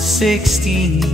60s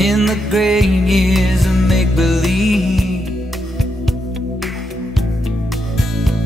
in the gray years of make believe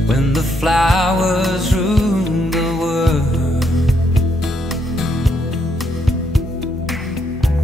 when the flowers ruled the world.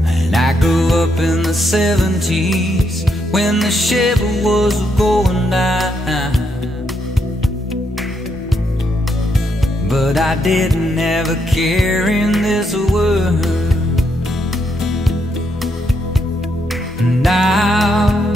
And I grew up in the 70s when the Chevy was going down. But I didn't ever care in this world now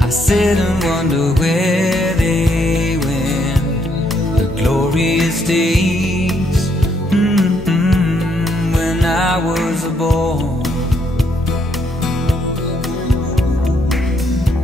I sit and wonder where they went. The glorious days mm -hmm, When I was a boy.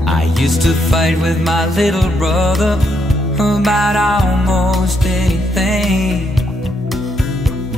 I used to fight with my little brother About almost anything.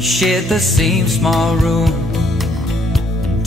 Shared the same small room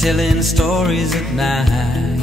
telling stories at night.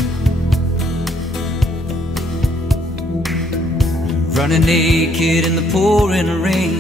Running naked in the pouring rain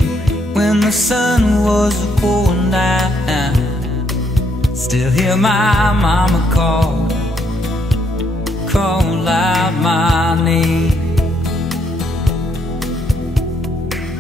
When the sun was going down. Still hear my mama call Call out my name.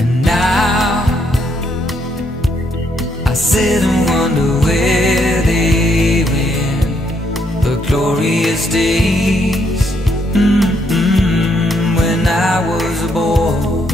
And now I sit and wonder where glorious days. Mm -hmm, when I was a boy.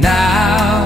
Now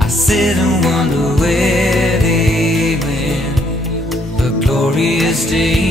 I sit and wonder where they went, the glorious days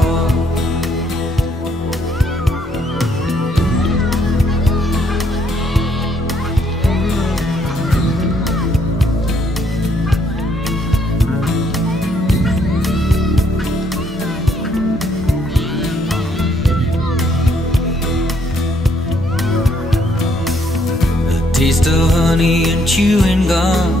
taste of honey and chewing gum.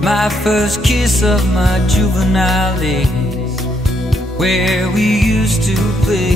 My first kiss of my juvenile days Where we used to play.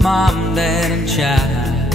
Mom, dad and child.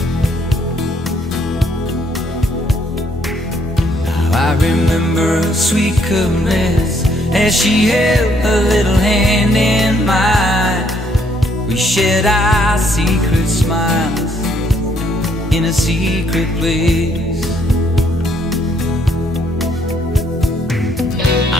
Now I remember a sweet caress As she held her little hand in mine. We shared our secret smiles in a secret place.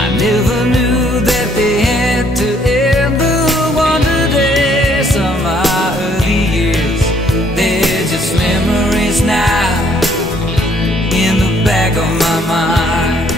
I never knew that they had to end the wonder days of my early years. They're just memories now in the back of my mind.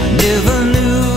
I never knew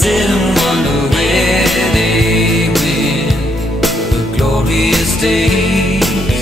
sit and wonder where they went, the glorious days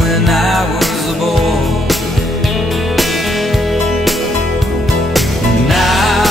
when I was a boy. Now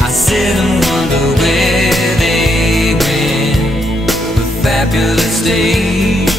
I sit and wonder where they went, the fabulous days.